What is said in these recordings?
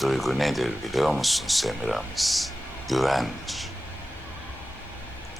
duygu nedir biliyor musun Semiramis? Güvendir.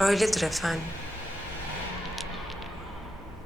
Öyledir efendim.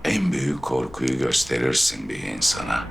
En büyük korkuyu gösterirsin bir insana.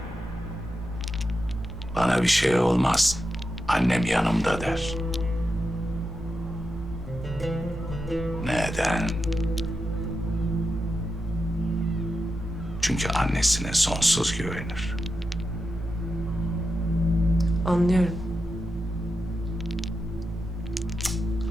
Bana bir şey olmaz. Annem yanımda der. Neden? Çünkü annesine sonsuz güvenir. Anlıyorum.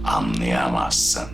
Anlayamazsın.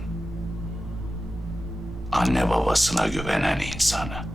Anne babasına güvenen insanı.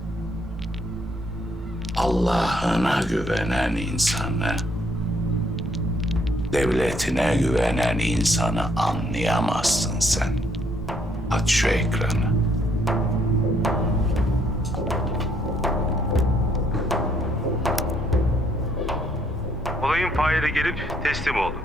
Allah'ına güvenen insanı. Devletine güvenen insanı anlayamazsın sen. Aç şu ekranı. Olayın faili gelip teslim oldu.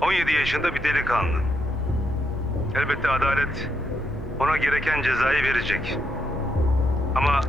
17 yaşında bir delikanlı. Elbette adalet ona gereken cezayı verecek. Ama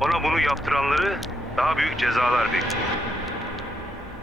ona bunu yaptıranları daha büyük cezalar bekliyor.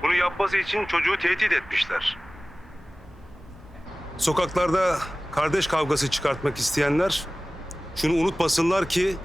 Bunu yapması için çocuğu tehdit etmişler. Sokaklarda kardeş kavgası çıkartmak isteyenler şunu unutmasınlar ki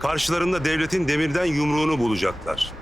karşılarında devletin demirden yumruğunu bulacaklar.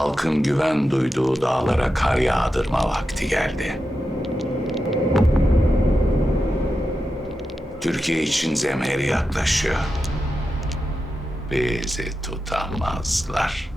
Halkın güven duyduğu dağlara kar yağdırma vakti geldi. Türkiye için zemheri yaklaşıyor. Bizi tutamazlar.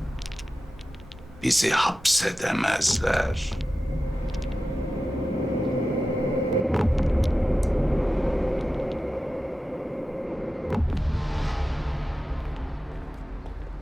Bizi hapsedemezler.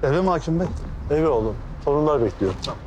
Eve mi hakim bey? Eve oğlum. Torunlar bekliyor. Tamam.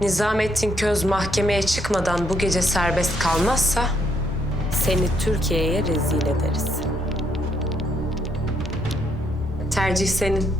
Nizamettin Köz mahkemeye çıkmadan bu gece serbest kalmazsa Seni Türkiye'ye rezil ederiz. Tercih senin.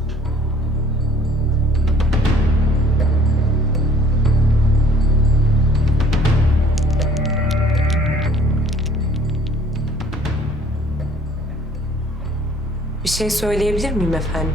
Bir şey söyleyebilir miyim efendim?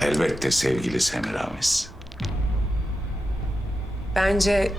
Elbette sevgili Semiramis. Bence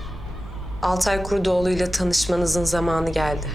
Altay Kurdoğlu ile tanışmanızın zamanı geldi.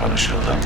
Konuşalım.